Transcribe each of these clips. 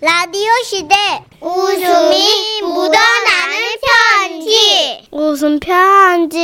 라디오 시대 웃음이 묻어나는 편지 웃음 편지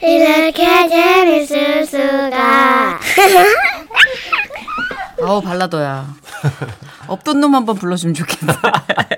이렇게 재밌을 수가 아우 발라더야. 없던 놈 한번 불러주면 좋겠다.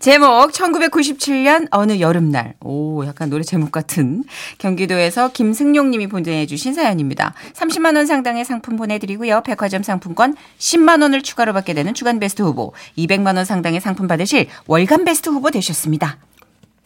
제목 1997년 어느 여름날. 오 약간 노래 제목 같은 경기도에서 김승용 님이 보내 주신 사연입니다. 30만 원 상당의 상품 보내 드리고요. 백화점 상품권 10만 원을 추가로 받게 되는 주간 베스트 후보, 200만 원 상당의 상품 받으실 월간 베스트 후보 되셨습니다.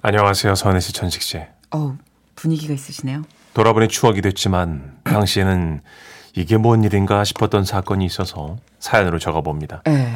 안녕하세요, 선혜 씨, 천식 씨. 어우 분위기가 있으시네요. 돌아보니 추억이 됐지만 당시에는 이게 뭔 일인가 싶었던 사건이 있어서 사연으로 적어봅니다. 에.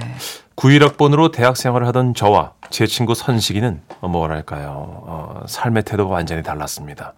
91학번으로 대학 생활을 하던 저와 제 친구 선식이는 어, 뭐랄까요. 어, 삶의 태도가 완전히 달랐습니다.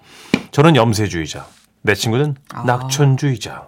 저는 염세주의자, 내 친구는 낙천주의자.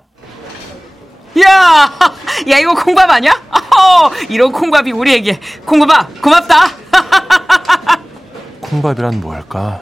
야, 야 이거 콩밥 아니야? 어, 이런 콩밥이 우리에게 콩밥아 고맙다. 콩밥이란 뭘까?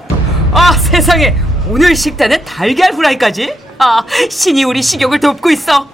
아 세상에 오늘 식단은 달걀 후라이까지? 아 신이 우리 식욕을 돕고 있어.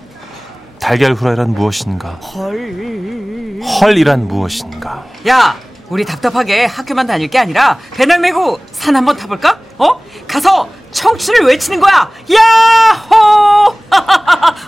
달걀 후라이란 무엇인가? 헐. 헐이란 무엇인가? 야, 우리 답답하게 학교만 다닐 게 아니라 배낭 메고 산 한번 타볼까? 어? 가서 청춘을 외치는 거야. 야호!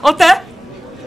어때?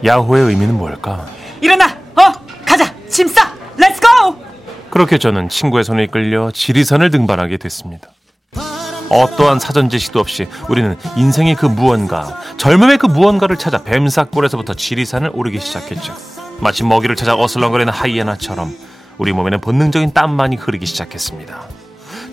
야호의 의미는 뭘까? 일어나. 어? 가자. 짐 싸. Let's go! 그렇게 저는 친구의 손에 이끌려 지리산을 등반하게 됐습니다. 어떠한 사전 지식도 없이 우리는 인생의 그 무언가, 젊음의 그 무언가를 찾아 뱀사골에서부터 지리산을 오르기 시작했죠. 마치 먹이를 찾아 어슬렁거리는 하이에나처럼 우리 몸에는 본능적인 땀만이 흐르기 시작했습니다.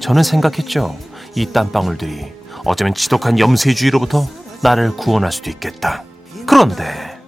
저는 생각했죠. 이 땀방울들이 어쩌면 지독한 염세주의로부터 나를 구원할 수도 있겠다. 그런데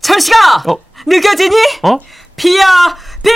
천식아! 어? 느껴지니? 어? 비야 비!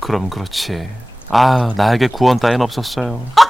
그럼 그렇지. 아, 나에게 구원 따윈 없었어요.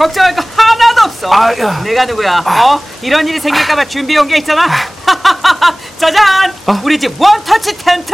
걱정할 거 하나도 없어. 아, 야. 내가 누구야? 어? 이런 일이 생길까봐 준비해 온 게 있잖아. 짜잔! 아. 우리 집 원터치 텐트!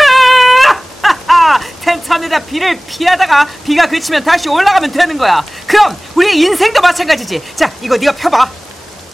텐트 안에다 비를 피하다가 비가 그치면 다시 올라가면 되는 거야. 그럼 우리 인생도 마찬가지지. 자, 이거 네가 펴봐.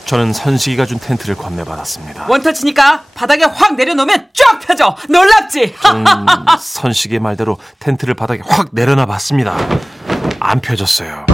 저는 선식이가 준 텐트를 건네받았습니다. one touch니까 바닥에 확 내려놓으면 쫙 펴져. 놀랍지? 음, 선식의 말대로 텐트를 바닥에 확 내려놔 봤습니다. 안 펴졌어요.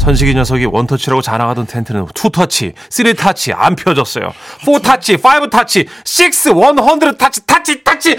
선식이 녀석이 one touch라고 자랑하던 텐트는 two touch, three touch 안 펴졌어요. four touch, five touch, six, one hundred touch, touch, touch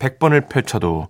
100번을 펼쳐도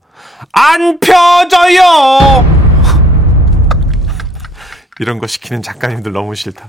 안 펴져요. 이런 거 시키는 작가님들 너무 싫다.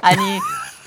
아니,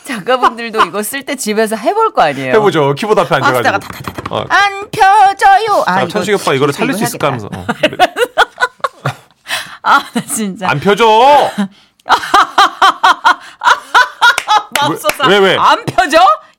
작가분들도 이거 쓸 때 집에서 해볼 거 아니에요? 해보죠. 키보드 앞에 박스다가 앉아가지고. 어, 안 펴져요. 아, 자, 이거 천식이 오빠 이거를 살릴 수 있을까. 하면서. 어. 아, 나 진짜. 안 펴져. 맙소사. 왜, 왜? 안 펴져?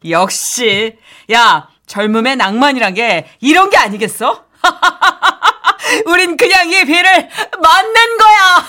역시. 야, 젊음의 낭만이란 게 이런 게 아니겠어? 우린 그냥 이 비를 맞는 거야.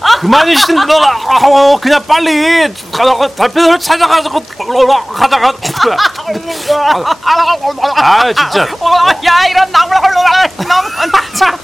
그만이 신들어 어, 그냥 빨리 달빛을 찾아가지고 가다가 아 진짜 어, 야, 이런 헐렁할 놈. 자,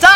자,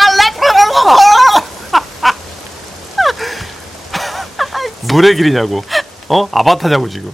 물의 길이냐고 어 아바타냐고 지금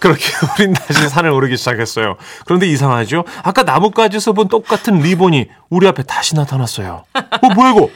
그렇게 우린 다시 산을 오르기 시작했어요 그런데 이상하죠 아까 나뭇가지에서 본 똑같은 리본이 우리 앞에 다시 나타났어요 어 뭐야 이거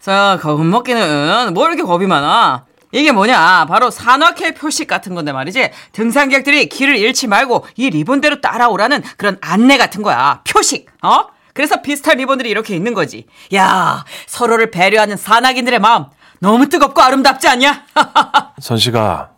자, 겁먹기는 뭐 이렇게 겁이 많아? 이게 뭐냐? 바로 산악회 표식 같은 건데 말이지. 등산객들이 길을 잃지 말고 이 리본대로 따라오라는 그런 안내 같은 거야. 표식. 어? 그래서 비슷한 리본들이 이렇게 있는 거지. 야, 서로를 배려하는 산악인들의 마음 너무 뜨겁고 아름답지 않냐? 선씨가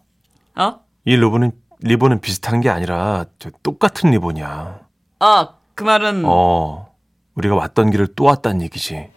어? 이 리본은 리본은 비슷한 게 아니라 저 똑같은 리본이야 아, 그 말은 어, 우리가 왔던 길을 또 왔다는 얘기지.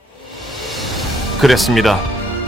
그랬습니다.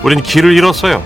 우린 길을 잃었어요.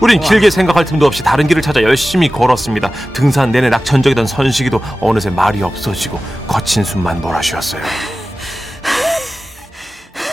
우린 길게 생각할 틈도 없이 다른 길을 찾아 열심히 걸었습니다. 등산 내내 낙천적이던 선식이도 어느새 말이 없어지고 거친 숨만 몰아쉬었어요.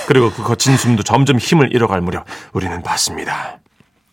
그리고 그 거친 숨도 점점 힘을 잃어갈 무렵 우리는 봤습니다.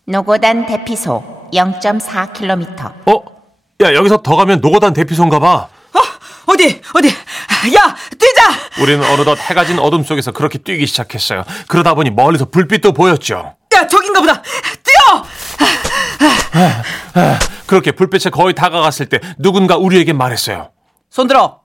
노고단 대피소 0.4km. 어? 야 여기서 더 가면 노고단 대피소인가 봐. 어, 어디 어디 야 뛰자 우리는 어느덧 해가 진 어둠 속에서 그렇게 뛰기 시작했어요. 그러다 보니 멀리서 불빛도 보였죠. 야 저긴가 보다 뛰어 그렇게 불빛에 거의 다가갔을 때 누군가 우리에게 말했어요. 손들어.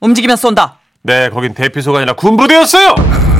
움직이면 쏜다. 네, 거긴 대피소가 아니라 군부대였어요.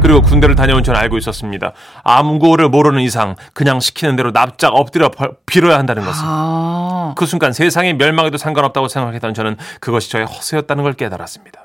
그리고 군대를 다녀온 전 알고 있었습니다. 아무거를 모르는 이상 그냥 시키는 대로 납작 엎드려 벌- 빌어야 한다는 것을. 아. 그 순간 세상이 멸망해도 상관없다고 생각했던 저는 그것이 저의 허세였다는 걸 깨달았습니다.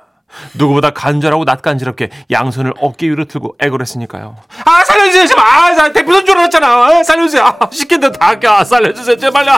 누구보다 간절하고 낯간지럽게 양손을 어깨 위로 들고 애걸 했으니까요. 아 살려주세요 제발 아나 대표선 줄 알았잖아 아, 살려주세요 아, 시킨 대로 아, 살려주세요 제발요 아,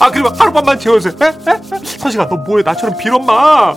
아 그리고 하룻밤만 재워주세요 에? 에? 선식아 너 뭐해 나처럼 빌엄마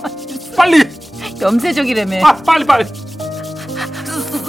빨리 염세적이라며. 아 빨리 빨리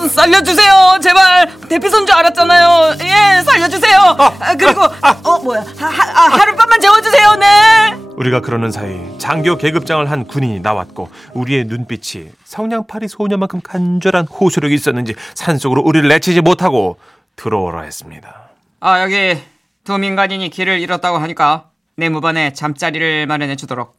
살려주세요. 제발. 대피소인 줄 알았잖아요. 예, 살려주세요. 아, 그리고, 어, 뭐야. 하, 하, 아, 하룻밤만 재워주세요. 네. 우리가 그러는 사이 장교 계급장을 한 군인이 나왔고 우리의 눈빛이 성냥팔이 소녀만큼 간절한 호소력이 있었는지 산속으로 우리를 내치지 못하고 들어오라 했습니다. 아, 여기 두 민간인이 길을 잃었다고 하니까 내무반에 잠자리를 마련해 주도록.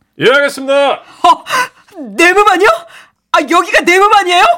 예 알겠습니다. 어, 내무반이요? 아, 여기가 내무반이에요?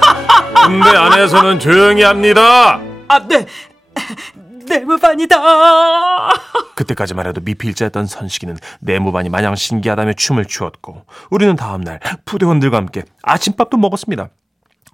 내무반이다! 군대 안에서는 조용히 합니다. 아, 네. 내무반이다! 그때까지만 해도 미필자였던 선식이는 내무반이 마냥 신기하다며 춤을 추었고 우리는 다음날 부대원들과 함께 아침밥도 먹었습니다.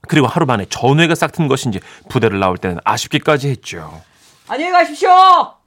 그리고 하루 만에 전우회가 싹 튼 것인지 부대를 나올 때는 아쉽기까지 했죠. 안녕히 가십시오!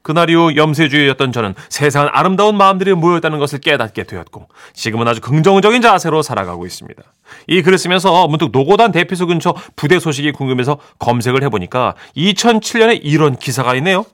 그날 이후 염세주의였던 저는 세상은 아름다운 마음들이 모였다는 것을 깨닫게 되었고 지금은 아주 긍정적인 자세로 살아가고 있습니다. 이 글을 쓰면서 문득 노고단 대피소 근처 부대 소식이 궁금해서 검색을 해보니까 2007년에 이런 기사가 있네요.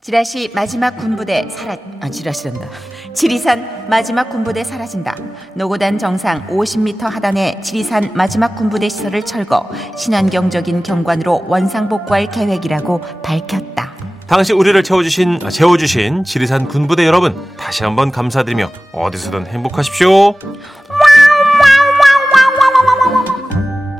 지라시 마지막 군부대 사라 아 지라시란다. 지리산 마지막 군부대 사라진다. 노고단 정상 50m 하단에 지리산 마지막 군부대 시설을 철거, 친환경적인 경관으로 원상복구할 계획이라고 밝혔다. 당시 우리를 채워주신, 아, 채워주신 지리산 군부대 여러분 다시 한번 감사드리며 어디서든 행복하십시오.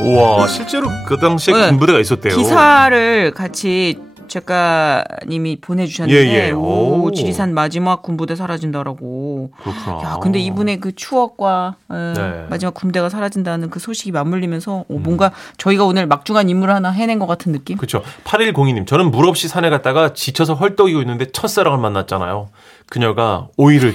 우와 실제로 그 당시에 네. 군부대가 있었대요. 기사를 같이 작가님이 보내주셨는데 예, 예. 오, 오. 지리산 마지막 군부대 사라진다라고. 그렇구나. 야, 근데 이분의 그 추억과 에, 네. 마지막 군대가 사라진다는 그 소식이 맞물리면서 오, 뭔가 저희가 오늘 막중한 임무를 하나 해낸 것 같은 느낌? 그렇죠. 8102님, 저는 물 없이 산에 갔다가 지쳐서 헐떡이고 있는데 첫사랑을 만났잖아요. 그녀가 오이를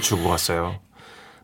주고 갔어요.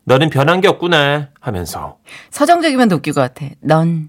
너는 변한 게 없구나 하면서. 서정적이면 더 웃길 것 같아. 넌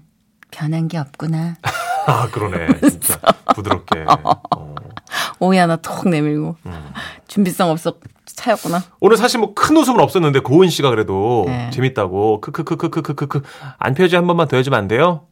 변한 게 없구나. 아 그러네, 진짜 부드럽게. 어. 오이 하나 톡 내밀고 음. 준비성 없어 차였구나. 오늘 사실 뭐 큰 웃음은 없었는데 고은 씨가 그래도 네. 재밌다고 크크크크크크크 안 펴지 한 번만 더 해주면 안 돼요?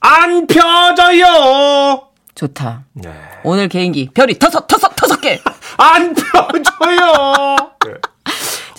안 펴져요. 좋다. 네. 오늘 개인기 별이 터섯 터섯 터섯 개. 안 펴져요. 네.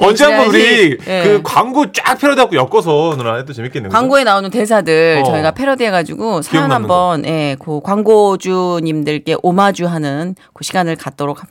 언제 한번 우리 예. 그 광고 쫙 패러디하고 엮어서 누나 해도 재밌겠네요. 광고에 나오는 대사들 어. 저희가 패러디해가지고 사연 한번 예, 그 광고주님들께 오마주하는 그 시간을 갖도록 합-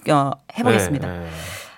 해보겠습니다. 네, 네.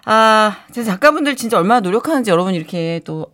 아, 제 작가분들 진짜 얼마나 노력하는지 여러분 이렇게 또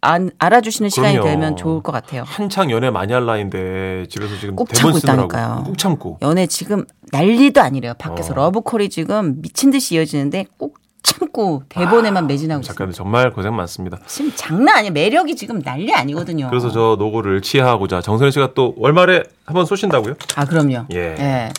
안, 알아주시는 시간이 그럼요. 되면 좋을 것 같아요. 한창 연애 많이 할 나이인데 집에서 지금 꼭 참고 있다니까요. 꼭 참고. 연애 지금 난리도 아니래요. 밖에서 어. 러브콜이 지금 미친 듯이 이어지는데 꼭 참고 대본에만 매진하고 있어요. 작가들 정말 고생 많습니다. 지금 장난 아니에요. 매력이 지금 난리 아니거든요. 그래서 저 노고를 치하하고자 정선희 씨가 또 월말에 한번 쏘신다고요? 아, 그럼요. 예.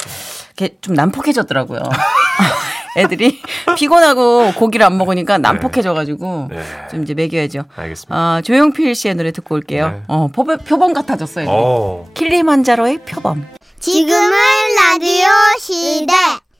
이게 좀 난폭해졌더라고요. 애들이 피곤하고 고기를 안 먹으니까 난폭해져가지고 네. 좀 이제 먹여야죠. 알겠습니다. 아, 조용필 씨의 노래 듣고 올게요. 네. 어, 표범, 표범 같아졌어요. 어. 킬리만자로의 표범. 지금은 라디오 시대.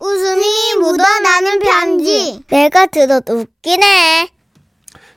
웃음이 묻어나는 편지. 내가 들어도 웃기네.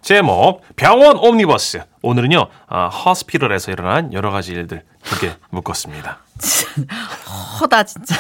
제목 병원 옴니버스. 오늘은요 아, 허스피럴에서 일어난 여러 가지 일들 두 개 묶었습니다. 허다 진짜.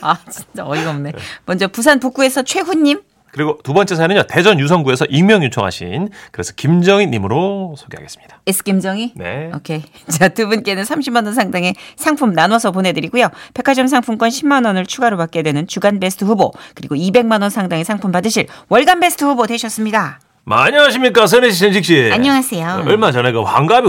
아 진짜 어이가 없네. 먼저 부산 북구에서 최훈님. 그리고 두 번째 사연은요 대전 유성구에서 익명 요청하신 그래서 김정희 님으로 소개하겠습니다. S 김정희. 네. 오케이. 자, 두 분께는 30만 원 상당의 상품 나눠서 보내 드리고요. 백화점 상품권 10만 원을 추가로 받게 되는 주간 베스트 후보 그리고 200만 원 상당의 상품 받으실 월간 베스트 후보 되셨습니다. 마, 안녕하십니까 선혜 씨, 전직 씨. 안녕하세요. 얼마 전에 그 환갑이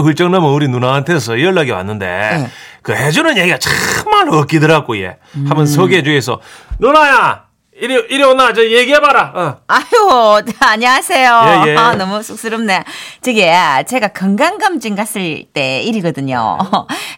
훌쩍 넘은 우리 누나한테서 연락이 왔는데 네. 그 해주는 얘기가 정말 웃기더라고 얘. 음. 한번 소개해주해서 누나야 이리 이리 오나 저 얘기해봐라. 어. 아유, 안녕하세요. 예, 예. 아, 너무 쑥스럽네. 저기, 제가 건강검진 갔을 때 일이거든요.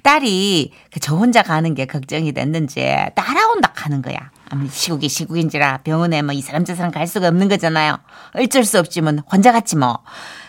딸이 그저 혼자 가는 게 걱정이 됐는지 따라온다 하는 거야. 아무리 시국이 시국인지라 병원에 뭐 이 사람 저 사람 갈 수가 없는 거잖아요. 어쩔 수 없지 뭐 혼자 갔지 뭐.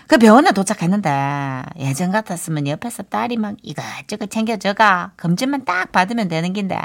그 병원에 도착했는데 예전 같았으면 옆에서 딸이 막 이것저것 챙겨줘가 검진만 딱 받으면 되는 긴데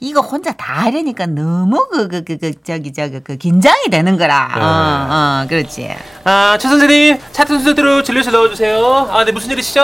이거 혼자 다 하려니까 너무 그 그 그 그 저기 저기 그 긴장이 되는 거라. 어, 어, 그렇지. 아, 최 선생님, 차트 순서대로 진료실 넣어주세요. 아, 네, 무슨 일이시죠?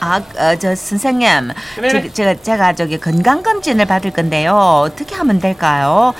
아, 어, 저 선생님, 네네. 저, 제가 제가 저기 건강 검진을 받을 건데요. 어떻게 하면 될까요?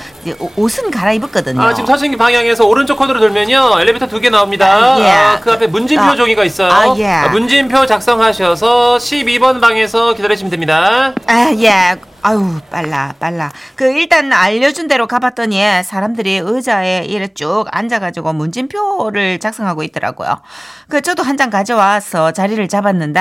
옷은 갈아입었거든요. 아, 지금 선생님 방향에서 오른쪽 코너로 돌면요. 엘리베이터 두 개 나옵니다. 아, 예. 아, 그 앞에 문진표 아, 종이가 있어요. 아, 예. 문진표 작성하셔서 12번 방에서 기다리시면 됩니다. 아, 예. 아유, 빨라, 빨라. 그, 일단 알려준 대로 가봤더니 사람들이 의자에 이래 쭉 앉아가지고 문진표를 작성하고 있더라고요. 그, 저도 한 장 가져와서 자리를 잡았는데,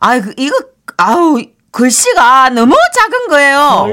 아이, 그, 이거, 아우, 글씨가 너무 작은 거예요.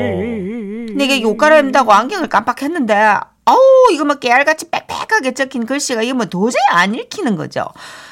근데 이게 옷 갈아입는다고 안경을 깜빡했는데, 아우, 이거 뭐 깨알같이 빽빽하게 적힌 글씨가 이거 뭐 도저히 안 읽히는 거죠.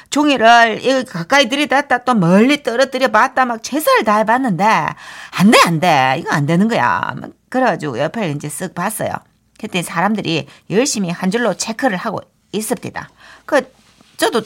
종이를 이거 가까이 들이댔다 또 멀리 떨어뜨려 봤다 막 최선을 다해 봤는데, 안 돼, 안 돼. 이거 안 되는 거야. 막 그래가지고 옆에 이제 쓱 봤어요. 그랬더니 사람들이 열심히 한 줄로 체크를 하고 있습니다. 그, 저도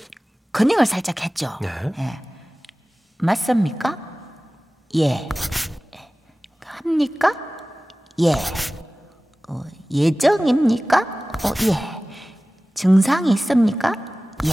컨닝을 살짝 했죠. 네. 예. 맞습니까? 예. 합니까? 예. 어, 예정입니까? 어, 예. 증상이 있습니까? 예.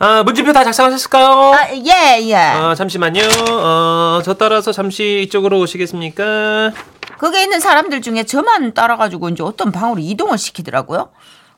아, 문진표 다 작성하셨을까요? 아, 예, 예. 아, 잠시만요. 어, 저 따라서 잠시 이쪽으로 오시겠습니까? 거기에 있는 사람들 중에 저만 따라가지고 이제 어떤 방으로 이동을 시키더라고요.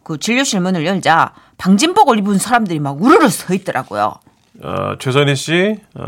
그 진료실 문을 열자 방진복을 입은 사람들이 막 우르르 서 있더라고요. 어, 최선희 씨, 어,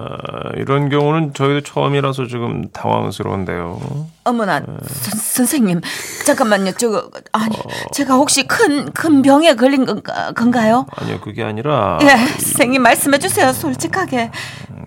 이런 경우는 저희도 처음이라서 조금 당황스러운데요. 어머나 선, 선생님 잠깐만요. 저거 아니 제가 혹시 큰 큰 병에 걸린 건가, 건가요? 아니요, 그게 아니라 예, 선생님 말씀해 주세요. 솔직하게.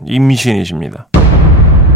임신이십니다.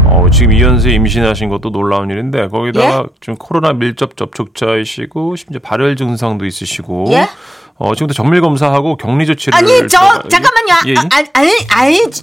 어, 지금 이연세 임신하신 것도 놀라운 일인데 거기다가 예? 지금 코로나 밀접 접촉자이시고 심지어 발열 증상도 있으시고 예? 어, 지금도 정밀 검사하고 격리 조치를 아니 저 제가- 잠깐만요. 예, 예? 아, 아, 아니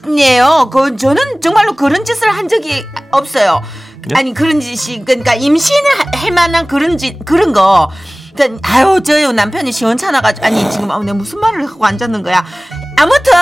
아니에요. 그 저는 정말로 그런 짓을 한 적이 없어요. 예? 아니 그런 짓이 그러니까 임신을 하- 할 만한 그런 짓 그런 거. 그러니까 아유 저 남편이 시원찮아가지고 아니 지금 아, 내가 무슨 말을 하고 앉았는 거야. 아무튼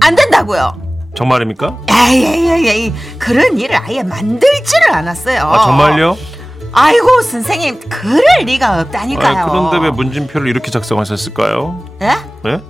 안 된다고요. 정말입니까? 에이, 그런 일을 아예 만들지를 않았어요. 아, 정말요? 아이고 선생님 그럴 리가 없다니까요. 아니, 그런데 왜 문진표를 이렇게 작성하셨을까요? 예? 예?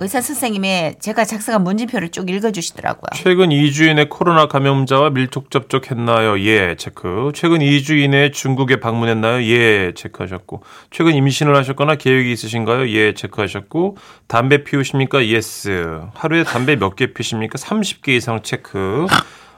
의사 선생님이 제가 작성한 문진표를 쭉 읽어주시더라고요. 최근 2주 이내 코로나 감염자와 밀접 접촉했나요? 예, 체크. 최근 2주 이내에 중국에 방문했나요? 예, 체크하셨고. 최근 임신을 하셨거나 계획이 있으신가요? 예, 체크하셨고. 담배 피우십니까? Yes. 하루에 담배 몇 개 피십니까? 30개 이상 체크.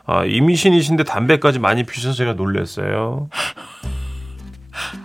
아, 임신이신데 담배까지 많이 피셔서 제가 놀랐어요.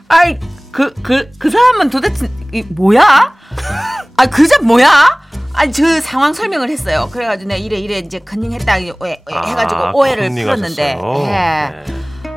아이 그 그 그 사람은 도대체 이, 뭐야? 아 그자 뭐야? 아니 저 상황 설명을 했어요. 그래가지고 내가 이래 이래 이제 컨닝했다 해- 해- 해가지고 아, 오해를. 풀었는데. 예. 네.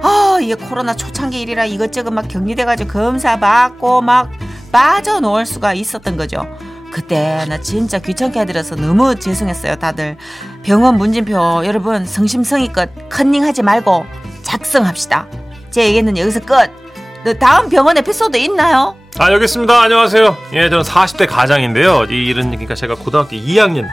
아 이게 코로나 초창기 일이라 이것저것 막 격리돼가지고 검사 받고 막 빠져놓을 수가 있었던 거죠. 그때 나 진짜 귀찮게 해드려서 너무 죄송했어요 다들 병원 문진표 여러분 성심성의껏 컨닝하지 말고 작성합시다 제 얘기는 여기서 끝너 다음 병원 에피소드 있나요? 아, 여기 있습니다. 안녕하세요. 예, 저는 40대 가장인데요. 이 일은 그러니까 제가 고등학교 2학년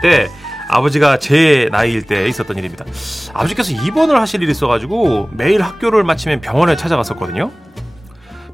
때 아버지가 제 나이일 때 있었던 일입니다. 아버지께서 입원을 하실 일이 있어가지고 매일 학교를 마치면 병원에 찾아갔었거든요.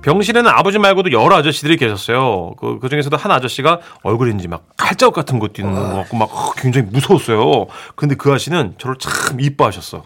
병실에는 아버지 말고도 여러 아저씨들이 계셨어요. 그, 그 중에서도 한 아저씨가 얼굴인지 막 칼자국 같은 것도 있는 것 같고 막 어, 굉장히 무서웠어요. 근데 그 아저씨는 저를 참 이뻐하셨어.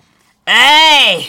에이,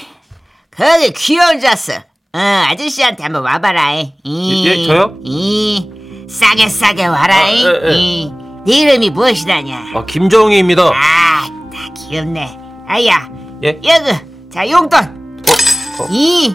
거기 귀여운 자스. 어, 아저씨한테 한번 와봐라. 이, 예, 저요? 이, 싸게 싸게 와라. 아, 예, 예. 이, 네 이름이 무엇이다냐? 아, 김정희입니다. 아, 다 귀엽네. 아야, 예? 여기, 자 용돈. 이,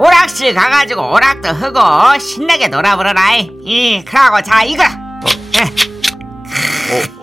오락실 가가지고 오락도 하고 신나게 놀아보러라. 이, 그러고 자 이거. 어,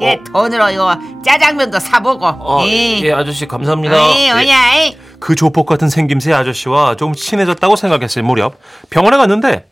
예, 돈으로 이거 짜장면도 사보고. 어, 이, 예, 아저씨 감사합니다. 어이, 예. 뭐냐? 이. 그 조폭 같은 생김새 아저씨와 좀 친해졌다고 생각했을 무렵 병원에 갔는데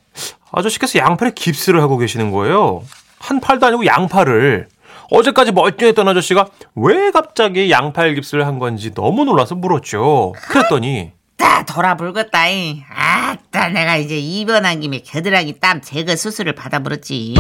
아저씨께서 양팔에 깁스를 하고 계시는 거예요. 한 팔도 아니고 양팔을. 어제까지 멀쩡했던 아저씨가 왜 갑자기 양팔 깁스를 한 건지 너무 놀라서 물었죠. 그랬더니 아따 돌아불겠다 이. 아따 내가 이제 입원한 김에 겨드랑이 땀 제거 수술을 받아버렸지 이.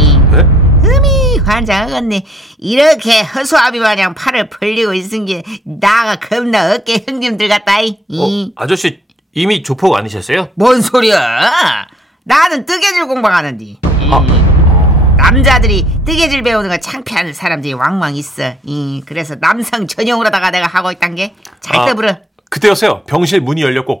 네? 흠이 환장 하겠네 이렇게 허수아비 마냥 팔을 벌리고 있은 게 나가 겁나 어깨 형님들 같다 이. 이. 어, 아저씨 이미 조폭 아니셨어요? 뭔 소리야 나는 뜨개질 공부하는데 이. 아. 남자들이 뜨개질 배우는 거 창피하는 사람들이 왕왕 있어 이. 그래서 남성 전용으로다가 내가 하고 있단 게잘 아. 떠부러 그때였어요. 병실 문이 열렸고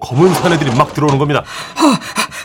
검은 사내들이 막 들어오는 겁니다.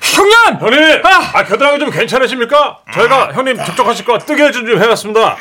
형님! 형님! 아, 겨드랑이 좀 괜찮으십니까? 저희가 형님 접촉하실 거 뜨개질 좀 해놨습니다.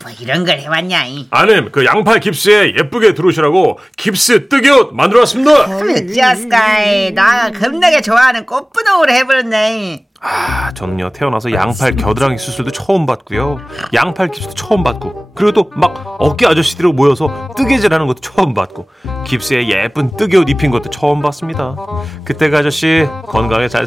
뭐 이런 걸 해왔냐 이. 아님, 그 양팔 깁스에 예쁘게 들어오시라고 깁스 뜨개 옷 만들어왔습니다. 어쩌스카이 나가 겁나게 좋아하는 꽃분홍으로 해버렸네 아, 저는요 태어나서 양팔 겨드랑이 수술도 처음 받고요. 양팔 깁스도 처음 받고 그리고 또 막 어깨 아저씨들이 모여서 뜨개질하는 것도 처음 받고 깁스에 예쁜 뜨개옷 입힌 것도 처음 봤습니다. 그때가 아저씨 건강하게 잘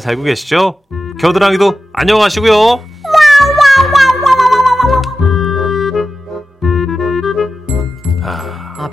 살고 계시죠? 겨드랑이도 안녕하시고요.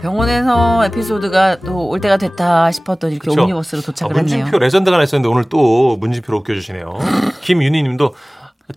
병원에서 에피소드가 또 올 때가 됐다 싶었던 이렇게 그쵸? 옴니버스로 도착을 아, 했네요. 문진표 레전드가 하나 있었는데 오늘 또 문진표로 웃겨주시네요. 김윤희님도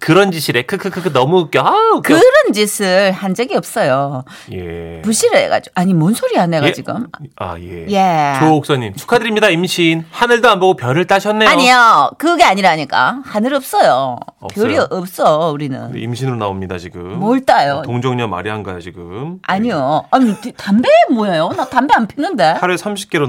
그런 짓이래. 크크크크 너무 웃겨. 아 웃겨. 그런 짓을 한 적이 없어요. 예. 무시를 해가지고 아니 뭔 소리야 내가 예? 지금 아 예. 예. 조옥서님 축하드립니다 임신. 하늘도 안 보고 별을 따셨네요. 아니요 그게 아니라니까 하늘 없어요. 없어요? 별이 없어 우리는 임신으로 나옵니다 지금. 뭘 따요? 동정녀 마리안가요 지금. 아니요 아니 담배 뭐예요? 나 담배 안 피는데 하루에 30개로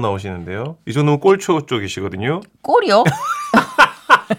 나오시는데요. 이 정도면 꼴초 쪽이시거든요. 꼴이요?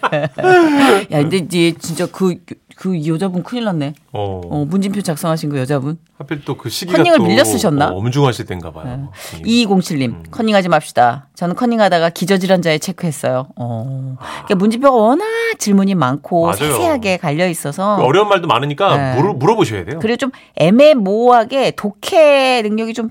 야 근데 이제 진짜 그 그 여자분 큰일 났네. 어. 어, 문진표 작성하신 그 여자분. 하필 또 그 시기가 컨닝을 또 밀려 쓰셨나? 어, 엄중하실 땐가 봐요. 예. 2207님, 컨닝하지 맙시다. 저는 컨닝하다가 기저질환자에 체크했어요. 어. 그러니까 문진표가 워낙 질문이 많고 맞아요. 세세하게 갈려 있어서 어려운 말도 많으니까 네. 물어, 물어보셔야 돼요. 그리고 좀 애매모호하게 독해 능력이 좀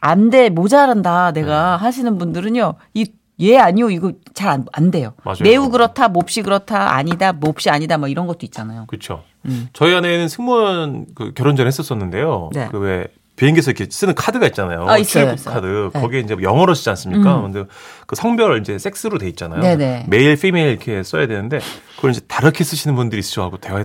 안 돼, 모자란다, 내가 네. 하시는 분들은요, 이, 예, 아니요, 이거 잘 안 안 돼요. 맞아요. 매우 그렇다, 몹시 그렇다, 아니다, 몹시 아니다, 뭐 이런 것도 있잖아요. 그렇죠. 음. 저희 아내는 승무원 그 결혼 전에 했었었는데요. 네. 그왜 비행기에서 이렇게 쓰는 카드가 있잖아요. 아, 있어요, 출국. 카드. 네. 거기에 이제 영어로 쓰지 않습니까? 음. 근데 그 성별 이제 섹스로 돼 있잖아요. 네네. 메일, 피메일 이렇게 써야 되는데 그걸 이제 다르게 쓰시는 분들이 있으셔가지고 대화에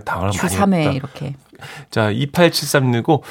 당황을 주 많이 3회 했다. 이렇게. 자, 2873이고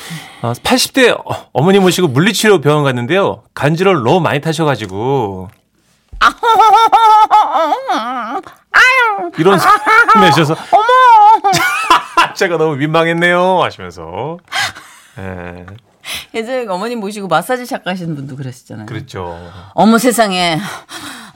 80대 어머니 모시고 물리치료 병원 갔는데요. 간지러를 너무 많이 타셔가지고 이런 소리 내셔서 제가 너무 민망했네요 하시면서 예, 예전에 어머님 모시고 마사지 샵 가시는 분도 그러시잖아요. 그랬죠. 어머 세상에.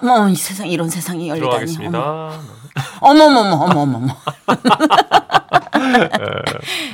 어머 이 세상 이런 세상이 열리다니. 들어가겠습니다. 어머 어머 어머 어머 어머. 어머.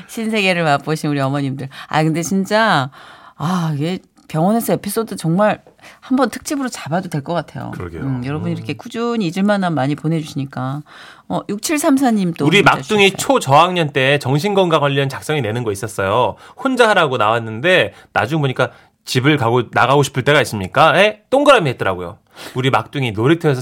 신세계를 맛보신 우리 어머님들. 아 근데 진짜 아 이게 병원에서 에피소드 정말 한번 특집으로 잡아도 될 것 같아요. 그러게요. 음, 여러분 이렇게 꾸준히 잊을만한 많이 보내주시니까. 어 6734님 또 우리 막둥이 주셨어요. 초저학년 때 정신건강 관련 작성이 내는 거 있었어요. 혼자 하라고 나왔는데 나중 보니까 집을 가고 나가고 싶을 때가 있습니까? 에? 동그라미 했더라고요. 우리 막둥이 놀이터에서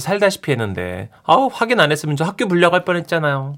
살다시피 했는데 아우 확인 안 했으면 저 학교 불려갈 뻔했잖아요.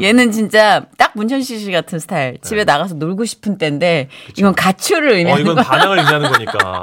얘는 진짜 딱 문천식 씨 같은 스타일. 집에 나가서 놀고 싶은 때인데 이건 가출을 네. 어 의미하는 이건 거야. 반항을 의미하는 거니까.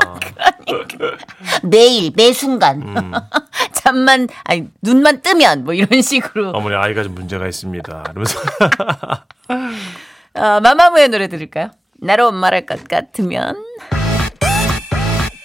매일 매 순간 음. 잠만 아니 눈만 뜨면 뭐 이런 식으로 어머니 아이가 좀 문제가 있습니다. 이러면서 어, 마마무의 노래 들을까요? 나로 말할 것 같으면